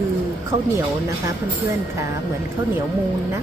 คือข้าวเหนียวนะคะเพื่อนๆค่ะเหมือนข้าวเหนียวมูนนะ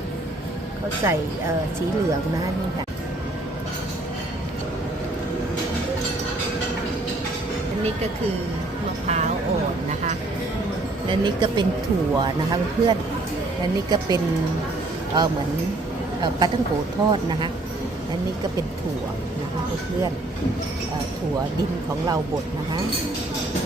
เขาใส่สีเหลืองนะนี่ค่ะอันนี้ก็คือมะพร้าวอ่อนนะคะและนี่ก็เป็นถั่วนะคะเพื่อนๆและนี่ก็เป็นเเหมือนปลาตั้งโกทอดนะคะ และนี่ก็เป็นถั่วนะคะเพื่อนถั่วดินของเราบดนะคะ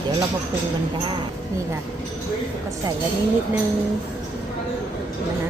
เดี๋ยวเรามาปรุงกันค่ะนี่ค่ะก็ใส่อันนี้นิดนึงนะคะ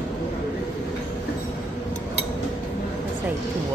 ก็ใส่ถั่ว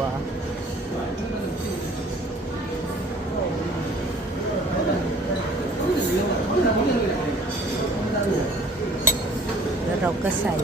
แล้วเราก็ใส่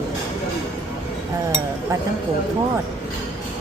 ปลาตั้งโกทอด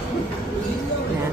นะ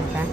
นะคะ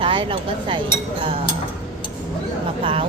ท้ายเราก็ใส่มะพร้าว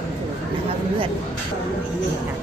นะคะเพื่อนนี่ค่ะ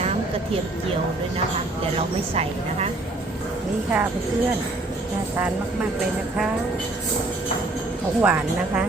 น้ำกระเทียมเจียวด้วยนะคะแต่เราไม่ใส่นะคะ นี่ค่ะเพื่อนน่าทานมาก ๆ เลยนะคะ ของหวานนะคะ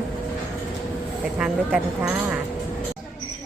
ไปทานด้วยกันค่ะ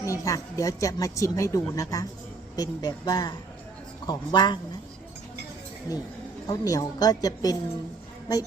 นี่ค่ะ เดี๋ยวจะมาชิมให้ดูนะคะ เป็นแบบว่าของว่างนะ นี่ข้าวเหนียวก็จะเป็นไม่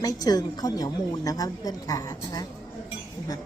ไม่เชิงข้าวเหนียวมูลนะคะเพื่อนขานะคะนี่ค่ะ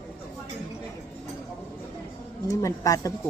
นี่มันปลาตังโก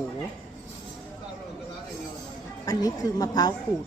อันนี้คือมะพร้าวขูด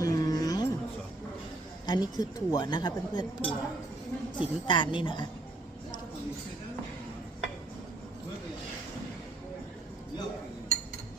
อืม อันนี้คือถั่วนะคะเพื่อนๆถั่วสีน้ำตาลนี่นะคะ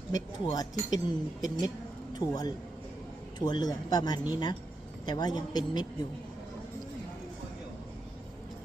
เม็ดถั่วที่เป็นเป็นเม็ดถั่วถั่วเหลืองประมาณนี้นะ แต่ว่ายังเป็นเม็ดอยู่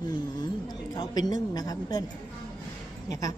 อืมเขาเป็นนึ่งนะคะเพื่อนๆนี่ยค่ะ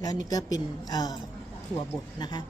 แล้วนี่ก็เป็นเอ่อถั่วบดนะคะ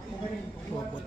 ถั่วบด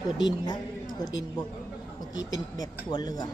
ถั่วดินนะ ถั่วดินบด มื่อกี้เป็นแบบถั่วเหลือง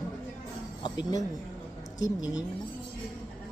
เอาไปนึ่งจิ้มอย่างนี้นะ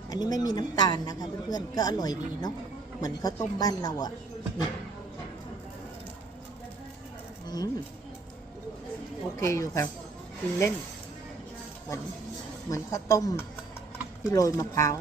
อันนี้ไม่มีน้ำตาลนะคะ เพื่อนๆก็อร่อยดีเนาะเหมือนข้าวต้มบ้านเราอะ่ะนี่โอเคอยู่ครับกินเล่น เหมือนเหมือนข้าวต้มที่โรยมะพร้าว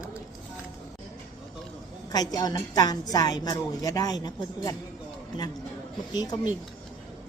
ใครจะเอาน้ำตาลทรายมาโรยก็ได้นะเพื่อนๆนะเมื่อกี้ก็มี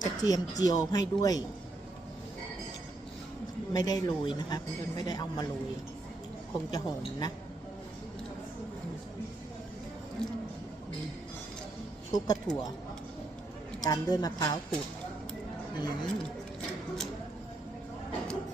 กระเทียมเจียวให้ด้วย ไม่ได้โรยนะคะเพื่อนๆไม่ได้เอามาโรยคงจะหอมนะคลุกกระถั่ว ตามด้วยมะพร้าวขูดอืม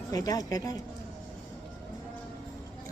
ใช้ได้ใช้ได้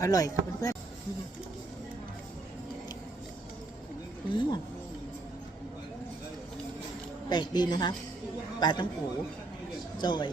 อร่อยค่ะเพื่อนๆอืมอืมแปลกดีนะคะปลาต้องหูจอย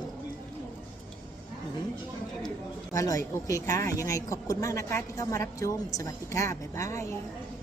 อร่อยโอเคค่ะ ยังไงขอบคุณมากนะคะที่เข้ามารับชม สวัสดีค่ะ บ๊ายบาย